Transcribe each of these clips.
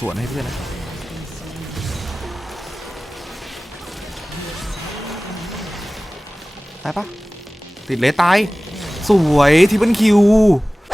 สวนให้เพื่อนนะตายปะติดเลสตาย สวยทิปเปิลคิว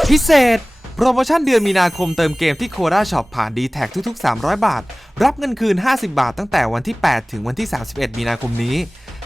พิเศษ โปรโมชั่นเดือนมีนาคมเติมเกมที่โคด้าช็อปผ่าน d t แททุกๆ 300 บาท รับเงินคืน 50 บาทตั้งแต่วันที่ 8 ถึงวันที่ 31 มีนาคมนี้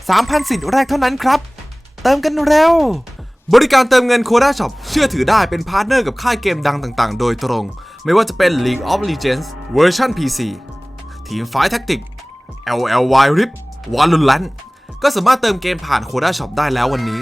3,000 สิทธิ์แรกเท่านั้นครับ เติมกันเร็ว บริการเติมเงินโคด้าช็อปเชื่อถือได้เป็นพาร์ทเนอร์กับค่ายเกมดังต่างๆ โดยตรง ไม่ว่าจะเป็น League of Legends เวอร์ชัน PC Team Fight Tactics LLY RIP Valorant ก็สามารถเติมเกมผ่านโคด้าช็อปได้แล้ววันนี้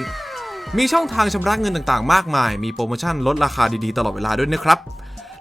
มีช่องทางชำระเงินต่างๆ มากมาย มีโปรโมชั่นลดราคาดีๆ ตลอดเวลาด้วยนะครับ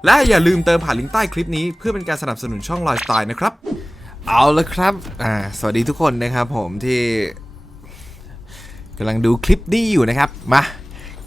และอย่าลืมเติมผ่านลิงก์ใต้คลิปนี้เพื่อเป็นการสนับสนุนช่องไลฟ์สไตล์นะครับ เอาละครับ อ่า สวัสดีทุกคนนะครับผมที่กำลังดูคลิปนี้อยู่นะครับ มา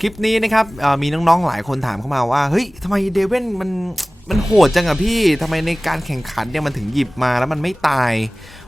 คลิปนี้นะครับมีน้องๆหลายคนถามเข้ามาว่าเฮ้ยทำไมเดเวนมันมันโหดจังอะพี่ทำไมในการแข่งขันเนี่ยมันถึงหยิบมาแล้วมันไม่ตาย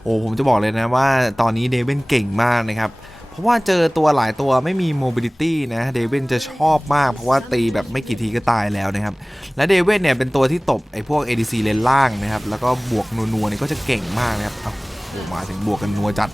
โอ้ผมจะบอกเลยนะว่าตอนนี้เดเวนเก่งมากนะครับเพราะว่าเจอตัวหลายตัวไม่มี mobility นะเดวินจะชอบมากเพราะว่าตีแบบไม่กี่ทีก็ตายแล้วนะครับ และเดวินเนี่ยเป็นตัวที่ตบไอ้พวก ADC เลนล่างนะครับแล้วก็บวกนัวๆเนี่ยก็จะเก่งมากนะครับเอาโอ้มาถึงบวกกันนัวจัด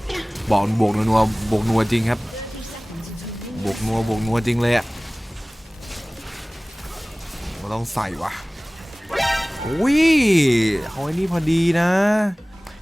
บอกบวกนัวบวกนัวจริงครับ บวกนัวบวกนัวจริงเลยอะก็ต้องใส่วะอุ้ยเอาไอ้นี่พอดีนะ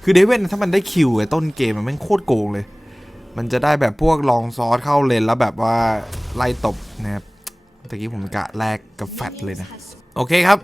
คือเดวินถ้ามันได้คิวไอ้ต้นเกมมันแม่งโคตรโกงเลย มันจะได้แบบพวกลองซอสเข้าเลนแล้วแบบว่าไล่ตบนะครับตะกี้ผมกะแลกกับแฟตเลยนะ โอเคครับ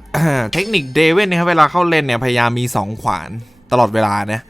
เทคนิคเดวินนะครับเวลาเข้าเลนเนี่ยพยายามมี 2 ขวานตลอดเวลานะ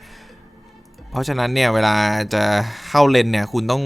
เพราะฉะนั้นเนี่ยเวลาจะเข้าเลนเนี่ยคุณต้อง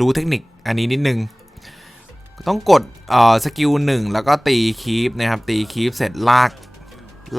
รู้เทคนิคอันนี้นิดนึง ต้องกดเอ่อสกิลหนึ่งแล้วก็ตีคีปนะครับ ตีคีปเสร็จลาก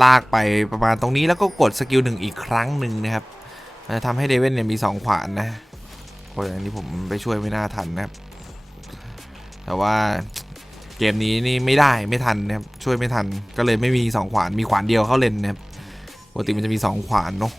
ลากไปประมาณตรงนี้แล้วก็กดสกิลหนึ่งอีกครั้งหนึ่งนะครับมันจะทำให้เดวินเนี่ยมี2ขวานนะโอ้ยอันนี้ผมไปช่วยไม่น่าทันนะครับ แต่ว่าเกมนี้นี่ไม่ได้ไม่ทันนะครับช่วยไม่ทันก็เลยไม่มี2ขวานมีขวานเดียวเข้าเลนนะครับปกติมันจะมี2ขวานเนาะ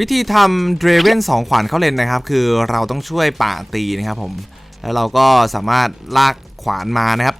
วิธีทำเดรเวนสองขวานเข้าเลนนะครับ คือเราต้องช่วยป่าตีนะครับผม แล้วเราก็สามารถลากขวานมานะครับ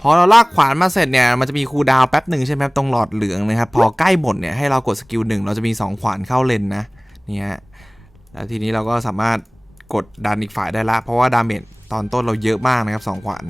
พอเราลากขวานมาเสร็จเนี่ย มันจะมีคูดาวแป๊บหนึ่งใช่ไหมครับตรงหลอดเหลืองนะครับ พอใกล้หมดเนี่ยให้เรากดสกิลหนึ่งเราจะมี 2 ขวานเข้าเลนนะเนี่ยแล้วทีนี้เราก็สามารถกดดันอีกฝ่ายได้ละ เพราะว่าดาเมจตอนต้นเราเยอะมากนะครับสองขวาน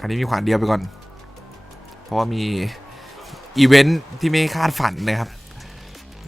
อันนี้มีขวานเดียวไปก่อน เพราะว่ามี อีเวนท์ที่ไม่คาดฝันนะครับ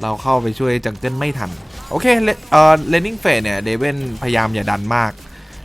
เราเข้าไปช่วยจังเกิลไม่ทัน โอเคเลเอ่อเลนนิ่งเฟสเนี่ยเดเวนพยายามอย่าดันมาก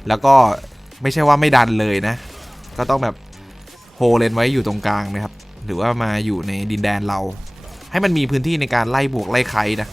แล้วก็ไม่ใช่ว่าไม่ดันเลยนะ ก็ต้องแบบโฮเลนไว้อยู่ตรงกลางนะครับ หรือว่ามาอยู่ในดินแดนเรา ให้มันมีพื้นที่ในการไล่บวกไล่ไคนะ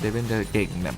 เดวินจะเก่งแบบ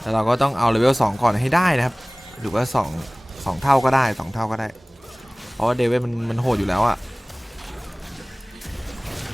แล้วเราก็ต้องเอาเลเวล2ก่อนให้ได้นะครับ หรือว่า 2 2 เท่าก็ได้ 2 เท่าก็ได้ เพราะว่าเดวินมันมันโหดอยู่แล้วอะ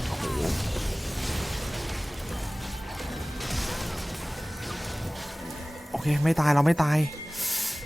โอ้โหโอเค ไม่ตายเราไม่ตาย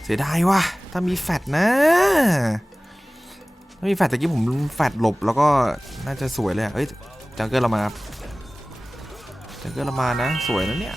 เสียดายว่ะถ้ามีแฟตนะ ถ้ามีแฟดตะกี้ผมแฟดหลบแล้วก็น่าจะสวยเลยอะเอ้ยจังเกิลเรามาครับจังเกิลเรามานะ สวยนะเนี่ย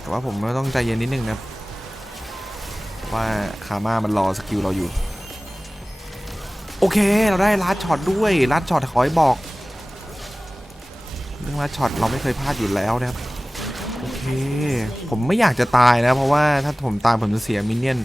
แต่ว่าผมก็ต้องใจเย็นนิดนึงนะว่าคาม่ามันรอสกิลเราอยู่ โอเค เราได้ลัดช็อตด้วยลัดช็อตขอให้บอก เรื่องลัดช็อตเราไม่เคยพลาดอยู่แล้วนะครับ โอเค ผมไม่อยากจะตายนะ เพราะว่าถ้าผมตายผมจะเสียมินเนี่ยน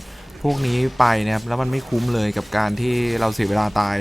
พวกนี้ไปนะครับ แล้วมันไม่คุ้มเลยกับการที่เราเสียเวลาตาย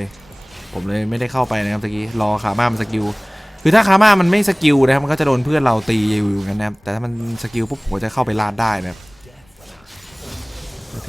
ผมเลยไม่ได้เข้าไปนะครับตะกี้ รอขาม่ามันสกิล คือถ้าขาม่ามันไม่สกิลนะครับมันก็จะโดนเพื่อนเราตีอยู่งั้นนะครับ แต่ถ้ามันสกิลปุ๊บผมจะเข้าไปลาดได้นะครับ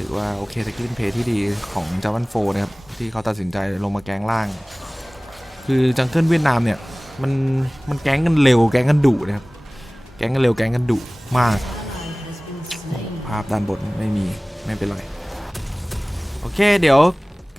ถือว่าโอเคสกิลเพย์ที่ดีของจาวันโฟนะครับ ที่เขาตัดสินใจลงมาแก๊งล่าง คือจังเกิลเวียดนามเนี่ยมันมันแก๊งกันเร็วแก๊งกันดุนะครับแก๊งกันเร็วแก๊งกันดุมาก ภาพด้านบนไม่มีไม่เป็นไรโอเคเดี๋ยว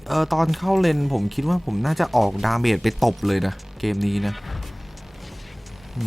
เออตอนเข้าเลนผมคิดว่าผมน่าจะออกดาเมจไปตบเลยนะ เกมนี้นะอื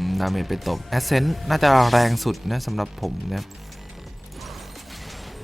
มดาเมจไปตบแอสเซนต์น่าจะแรงสุดนะสำหรับผมนะ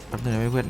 แป๊บนึงนะเพื่อน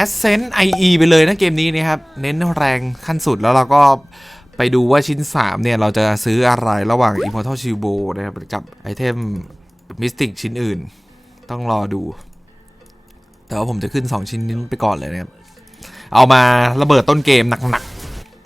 แอสเซนต์ IE ไปเลยนะเกมนี้นะครับ เน้นแรงขั้นสุดแล้วเราก็ไปดูว่าชิ้น 3 เนี่ย เราจะซื้ออะไรระหว่าง Immortal Shibo นะครับกับไอเทมมิสติกชิ้นอื่น ต้องรอดู แต่ว่าผมจะขึ้น 2 ชิ้นนี้ไปก่อนเลยนะครับ เอามาระเบิดต้นเกมหนัก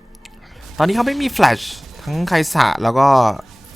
ๆ ตอนนี้เขาไม่มีแฟลชทั้งไคสะแล้วก็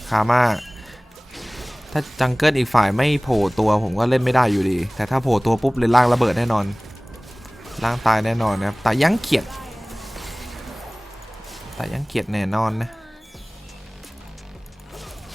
คาม่าถ้าจังเกิลอีกฝ่ายไม่โผล่ตัวผมก็เล่นไม่ได้อยู่ดี แต่ถ้าโผล่ตัวปุ๊บเลยล่างระเบิดแน่นอน ล่างตายแน่นอนนะครับแต่ยังเกียดแต่ยังเกียดแน่นอนนะ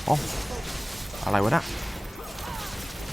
โอ้อะไรวะนะ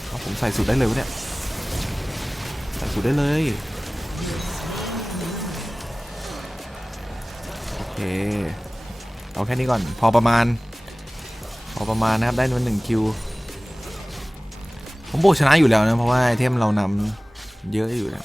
เอาผมใส่สูตรได้เลยวะเนี่ยใส่สูตรได้เลยโอเคเอาแค่นี้ก่อนพอประมาณ พอประมาณนะครับได้มาหนึ่งคิวผมโบกชนะอยู่แล้วนะเพราะว่าไอเทมเรานำเยอะอยู่นะ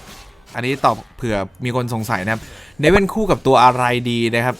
อันนี้ตอบเผื่อมีคนสงสัยนะครับเดเวนคู่กับตัวอะไรดีนะครับ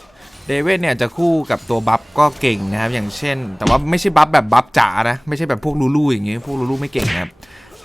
เดเวนเนี่ยจะคู่กับตัวบัฟก็เก่งนะครับ อย่างเช่น แต่ว่าไม่ใช่บัฟแบบบัฟจ๋านะไม่ใช่แบบพวกลูลูอย่างงี้พวกลูลูไม่เก่งนะครับ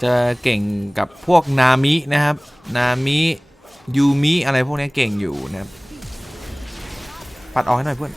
จะเก่งกับพวกนามินะครับนามิยูมิอะไรพวกนี้เก่งอยู่นะครับปัดออกให้หน่อยเพื่อน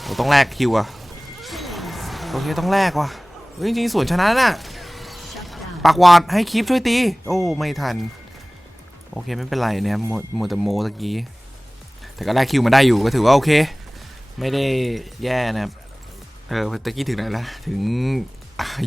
โอ้ต้องแลกคิวอะโอเคต้องแลกว่ะเฮ้ยจริงๆสวนชนะน่ะ ปากวาดให้คลิปช่วยตี โอ้ ไม่ทัน โอเคไม่เป็นไรเนี่ยโมโมวแต่โมตะกี้ แต่ก็แลกคิวมาได้อยู่ก็ถือว่าโอเค ไม่ได้แย่นะครับ เออตะกี้ถึงไหนละถึง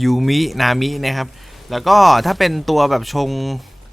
ยูมินามินะครับ แล้วก็ถ้าเป็นตัวแบบชง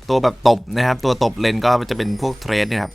ตัวแบบตบนะครับ ตัวตบเลนก็จะเป็นพวกเทรดนะครับ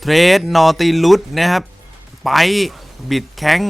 เทรดนอติลุสนะครับ ไปบิดแข้ง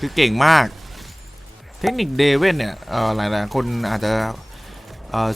คือเก่งมาก เทคนิคเดเวนเนี่ยเออหลายๆคนอาจจะ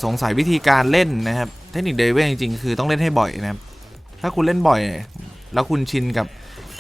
สงสัยวิธีการเล่นนะครับ เทคนิคเดเวนจริงๆ คือต้องเล่นให้บ่อยนะครับ ถ้าคุณเล่นบ่อย แล้วคุณชินกับ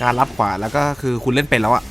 การรับขวาแล้วก็คือคุณเล่นเป็นแล้วอะ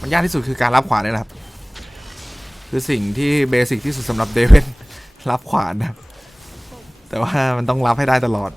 มันยากที่สุดคือการรับขวาเนี่ยแหละครับ คือสิ่งที่เบสิกที่สุดสำหรับเดเวนรับขวานะครับแต่ว่ามันต้องรับให้ได้ตลอด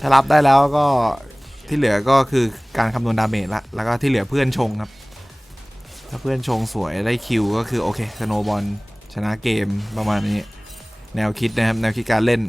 ถ้ารับได้แล้วก็ที่เหลือก็คือการคำนวณดาเมจละแล้วก็ที่เหลือเพื่อนชงครับ ถ้าเพื่อนชงสวยได้คิวก็คือโอเคสโนบอลชนะเกมประมาณนี้ แนวคิดนะครับ แนวคิดการเล่น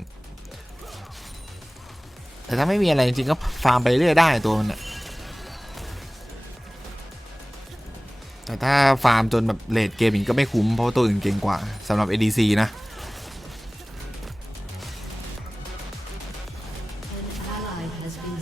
แต่ถ้าไม่มีอะไรจริงๆก็ฟาร์มไปเรื่อยได้ตัวมันอะแต่ถ้าฟาร์มจนแบบเลดเกมอีกก็ไม่คุ้มเพราะว่าตัวอื่นเก่งกว่าสำหรับ ADC นะ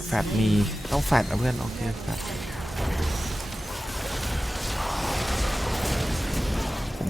แฟดมีต้องแฟดนะเพื่อน โอเคแฟด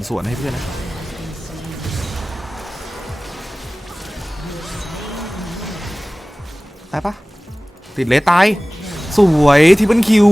สวนให้เพื่อนนะตายปะติดเลสตาย สวยทิปเปิลคิว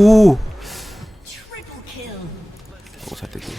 โอ้ชัดจริง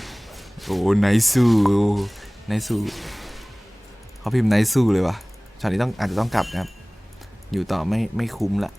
โอ้ไนซูไนซูเขาพิมพ์ไนซูเลยวะช็อตนี้ต้องอาจจะต้องกลับนะครับ อยู่ต่อไม่ไม่คุ้มละ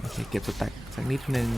โอเคเก็บสแต็กสักนิดนึง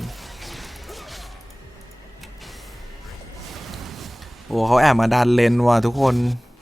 โอ้เขาแอบมาดันเลนว่ะทุกคน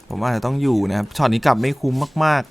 ผมอาจจะต้องอยู่นะครับช็อตนี้กลับไม่คุ้มมาก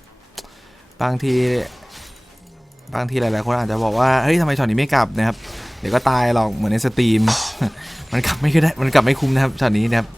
ๆ บางทีบางทีหลายๆคนอาจจะบอกว่าเฮ้ยทำไมช็อตนี้ไม่กลับนะครับเดี๋ยวก็ตายหรอกเหมือนในสตรีม มันกลับไม่ได้มันกลับไม่คุ้มนะครับช็อตนี้นะครับ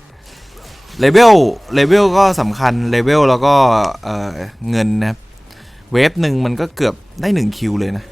เลเวลเลเวลก็สำคัญเลเวลแล้วก็เอ่อเงินนะครับเวฟหนึ่งมันก็เกือบได้หนึ่งคิวเลยนะ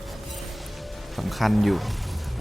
สำคัญอยู่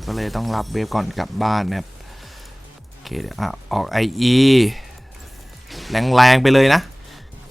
ก็เลยต้องรับเวฟก่อนกลับบ้านนะครับ เคเดี๋ยวอะออก IE แรงๆไปเลยนะ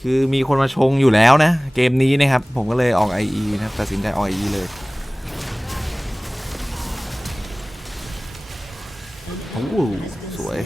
คือมีคนมาชงอยู่แล้วนะ เกมนี้นะครับ ผมก็เลยออก IE นะครับตัดสินใจออก IE เลยโอ้สวย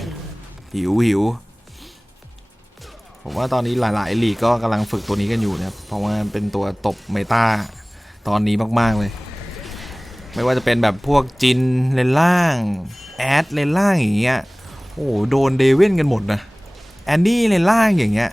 หิวหิวผมว่าตอนนี้หลายๆลีกก็กำลังฝึกตัวนี้กันอยู่นะครับ เพราะว่าเป็นตัวตบเมตาตอนนี้มากๆเลย ไม่ว่าจะเป็นแบบพวกจินเลนล่าง แอดเลนล่างอย่างเงี้ย โอ้โหโดนเดวินกันหมดนะแอนดี้เลนล่างอย่างเงี้ย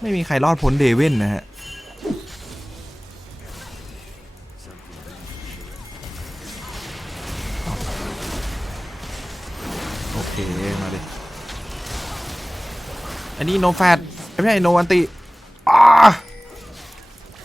ไม่มีใครรอดพ้นเดวินนะฮะโอเคมาดิอันนี้โนแฟตไม่ใช่โนอันติอ้า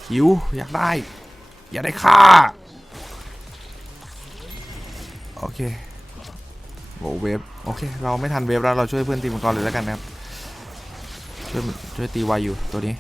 หิวอยากได้ อยากได้ค่าโอเค โหเวฟโอเค เราไม่ทันเวฟแล้วเราช่วยเพื่อนตีมังกรเลยแล้วกันนะครับช่วยช่วยตีวายอยู่ตัวนี้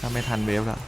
ถ้าไม่ทันเวฟแล้ว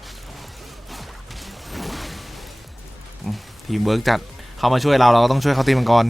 ทีมเวิร์กจัดเขามาช่วยเราเราก็ต้องช่วยเขาตีมังกร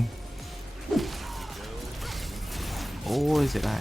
โอ้ยเสียดาย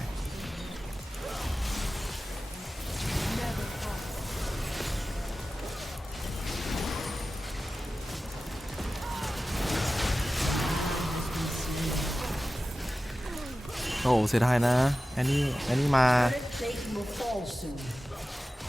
โอ้เสียดายนะแอนนี่แอนนี่มา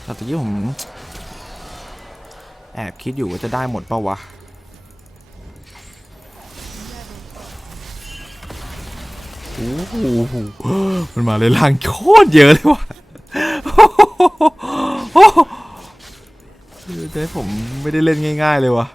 แต่ตะกี้ผม แอบคิดอยู่ว่าจะได้หมดเปล่าวะโอ้โหมันมาเลยล่างโคตรเยอะเลยว่ะแต่ผมไม่ได้เล่นง่าย ๆ เลยว่ะ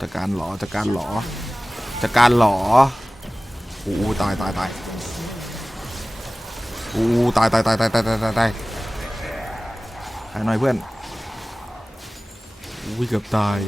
จากการหลอจากการหลอจากการหลอโอ้ตายตายตายโอ้ตายตายตายตายตายตายตายตายหายหน่อยเพื่อนอุ้ยเกือบตาย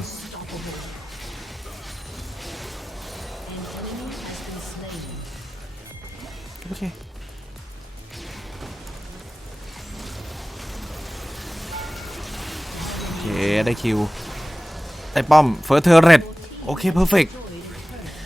โอเคโอเคได้คิว ได้ป้อมเฟิร์สเทอร์เรตโอเคเพอร์เฟก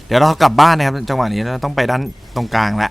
เดี๋ยวเรากลับบ้านนะครับจังหวะนี้เราต้องไปด้านตรงกลางละ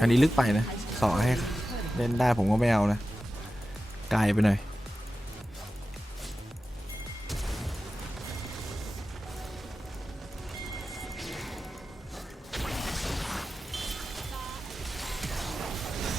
อันนี้ลึกไปนะสอให้เล่นได้ผมก็ไม่เอานะไกลไปหน่อย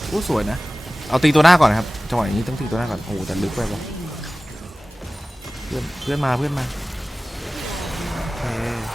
โอ้สวยนะ เอาตีตัวหน้าก่อนนะครับจังหวะนี้ต้องตีตัวหน้าก่อนโอ้โหแต่ลึกไปปะเพื่อนเพื่อนมาเพื่อนมาโอเค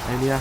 ไอเรีย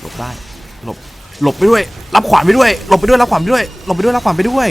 หลบได้หลบหลบไปด้วย รับขวานไปด้วยหลบไปด้วยรับขวานไปด้วยหลบไปด้วยรับขวานไปด้วย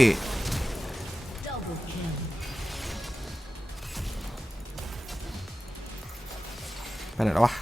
ไปไหนแล้ววะ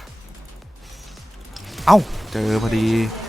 เอ้าเจอพอดี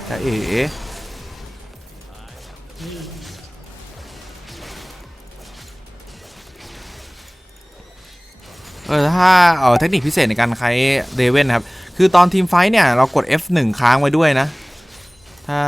จะเอ๋ เออถ้าเออเทคนิคพิเศษในการใช้เดเวนนะครับ คือตอนทีมไฟท์เนี่ยเรากด F1 ค้างไว้ด้วยนะ ถ้า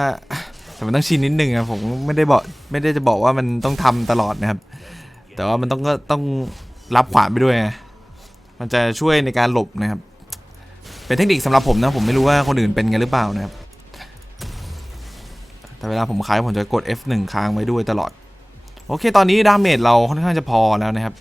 แต่มันต้องชินนิดนึงอะผมไม่ได้บอกไม่ได้จะบอกว่ามันต้องทำตลอดนะครับ แต่ว่ามันต้องก็ต้องรับขวานไปด้วยไงมันจะช่วยในการหลบนะครับ เป็นเทคนิคสำหรับผมนะผมไม่รู้ว่าคนอื่นเป็นกันหรือเปล่านะครับ แต่เวลาผมคล้ายผมจะกด F1 ค้างไว้ด้วยตลอด โอเค ตอนนี้ดาเมจเราค่อนข้างจะพอแล้วนะครับ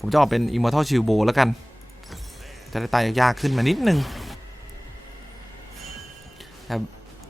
ผมจะออกเป็น Immortal Shield Bow แล้วกัน จะได้ตายยากขึ้นมานิดนึง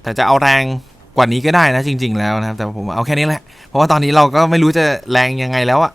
แต่จะเอาแรงกว่านี้ก็ได้นะจริง ๆ แล้วนะครับ แต่ผมเอาแค่นี้แหละ เพราะว่าตอนนี้เราก็ไม่รู้จะแรงยังไงแล้วอะ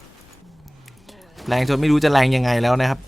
แรงจนไม่รู้จะแรงยังไงแล้วนะครับ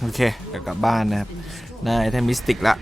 โอเคเดี๋ยวกลับบ้านนะครับได้ไอเทมมิสติกละ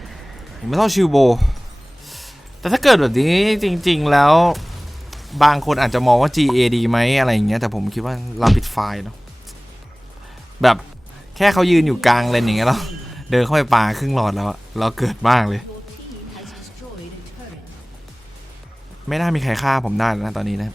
ไม่ต้องชิวโบ แต่ถ้าเกิดแบบนี้จริง ๆแล้วบางคนอาจจะมองว่า GA ดีไหมอะไรอย่างเงี้ยแต่ผมคิดว่าเราปิดไฟล์เนาะแบบแค่เขายืนอยู่กลางเลนอย่างเงี้ยแล้วเดินเข้าไปปาครึ่งหลอดแล้วเราเกิดมากเลย ไม่น่ามีใครฆ่าผมได้นะตอนนี้นะ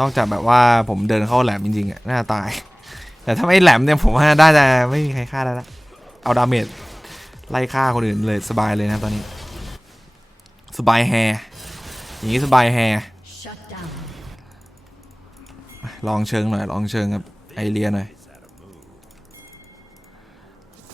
นอกจากแบบว่าผมเดินเข้าแหลมจริงๆอะน่าตาย แต่ถ้าไม่แหลมเนี่ยผมว่าได้แต่ไม่มีใครฆ่าได้ละเอาดาเมจไล่ฆ่าคนอื่นเลยสบายเลยนะตอนนี้ สบายแฮอย่างนี้สบายแฮลองเชิงหน่อยลองเชิงกับไอเรียหน่อย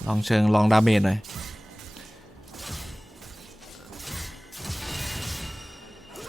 ลองเชิงลองดาเมจหน่อย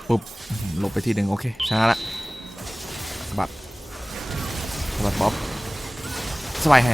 ปุ๊บหลบไปทีหนึ่งโอเคชนะละสบัดสบัดบ๊อบ สบายแฮ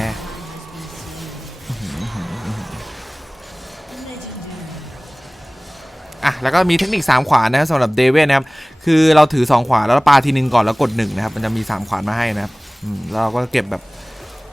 อะแล้วก็มีเทคนิค 3 ขวานนะครับสำหรับเดเวนนะครับ คือเราถือ 2 ขวานแล้วปาทีนึงก่อนแล้วกด1นะครับ มันจะมี 3 ขวานมาให้นะครับอืมแล้วเราก็เก็บแบบ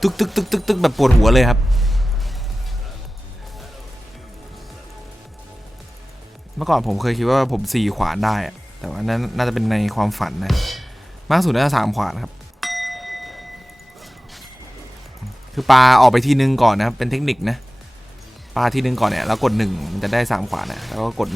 ตึกตึกตึกตึกตึกแบบปวดหัวเลยครับ เมื่อก่อนผมเคยคิดว่าผม 4 ขวานได้ แต่ว่านั้นน่าจะเป็นในความฝันนะ มากสุดน่าจะสามขวานครับ คือปลาออกไปทีนึงก่อนนะครับเป็นเทคนิคนะปลาทีนึงก่อนเนี่ยแล้วกดหนึ่งมันจะได้สามขวานนะแล้วก็กด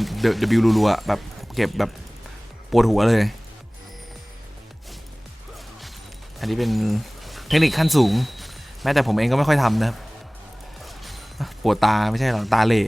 W รัวๆแบบเก็บแบบปวดหัวเลย อันนี้เป็นเทคนิคขั้นสูง แม้แต่ผมเองก็ไม่ค่อยทำนะครับอะปวดตาไม่ใช่หรอตาเหล่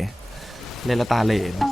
เล่นแล้วตาเหล่นะ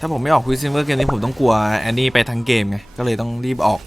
ถ้าผมไม่ออกควิซิเวอร์เกมนี้ผมต้องกลัวแอนนี่ไปทั้งเกมไงก็เลยต้องรีบออก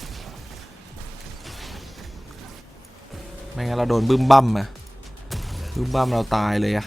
ไม่งั้นเราโดนบึ้มบั้มอะบึ้มบั้มเราตายเลยอะ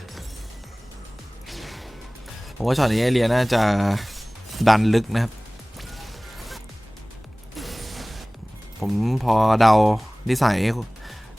ผมว่าช็อตนี้ไอเรียน่าจะดันลึกนะครับ ผมพอเดานิสัย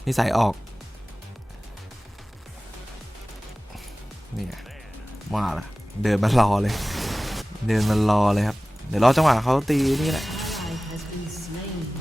นิสัยออกนี่ว่าละเดินมารอเลย เดินมารอเลยครับ เดี๋ยวรอจังหวะเขาตีนี่แหละ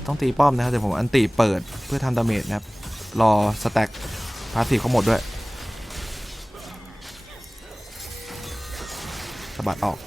ต้องตีป้อมนะครับ เดี๋ยวผมอันตีเปิดเพื่อทำดาเมจนะครับ รอสแต็กพาสีเขาหมดด้วยสะบัดออก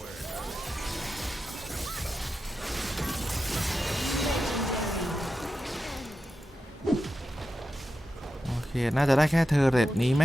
โอเค น่าจะได้แค่เทอร์เรตนี้ไหม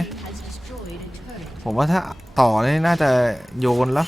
ผมว่าถ้าต่อนี่น่าจะโยนแล้ว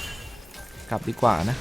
กลับดีกว่านะ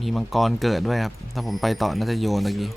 มีมังกรเกิดด้วยครับ ถ้าผมไปต่อน่าจะโยนตะกี้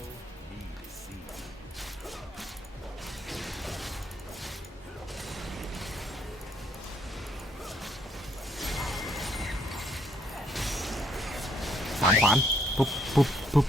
ปุ๊บ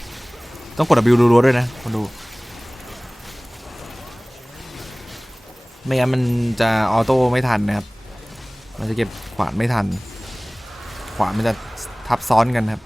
ต้องกด W รัวๆด้วยนะคนดู ไม่งั้นมันจะออโต้ไม่ทันนะครับ มันจะเก็บขวานไม่ทัน ขวานมันจะทับซ้อนกันครับ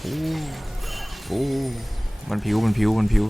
โอ้โอ้มันผิวมันผิวมันผิว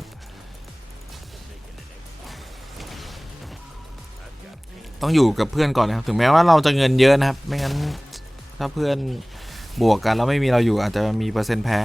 ต้องอยู่กับเพื่อนก่อนนะครับ ถึงแม้ว่าเราจะเงินเยอะนะครับ ไม่งั้นถ้าเพื่อน บวกกันแล้วไม่มีเราอยู่อาจจะมีเปอร์เซ็นต์แพ้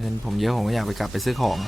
เงินผมเยอะผมก็อยากไปกลับไปซื้อของ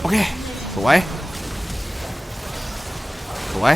โอเค สวย สวย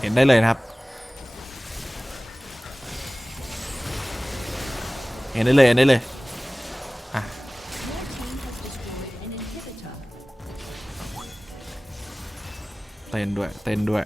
เห็นได้เลยนะครับ เห็นได้เลยเห็นได้เลยเต้นด้วยเต้นด้วย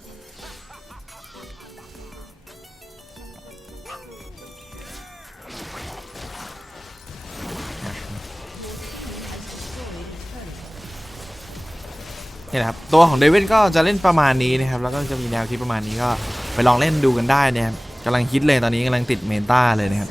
นี่แหละครับตัวของเดวิดก็จะเล่นประมาณนี้นะครับแล้วก็จะมีแนวคิดประมาณนี้ก็ไปลองเล่นดูกันได้นะครับกำลังฮิตเลยตอนนี้กำลังติดเมตาเลยนะครับ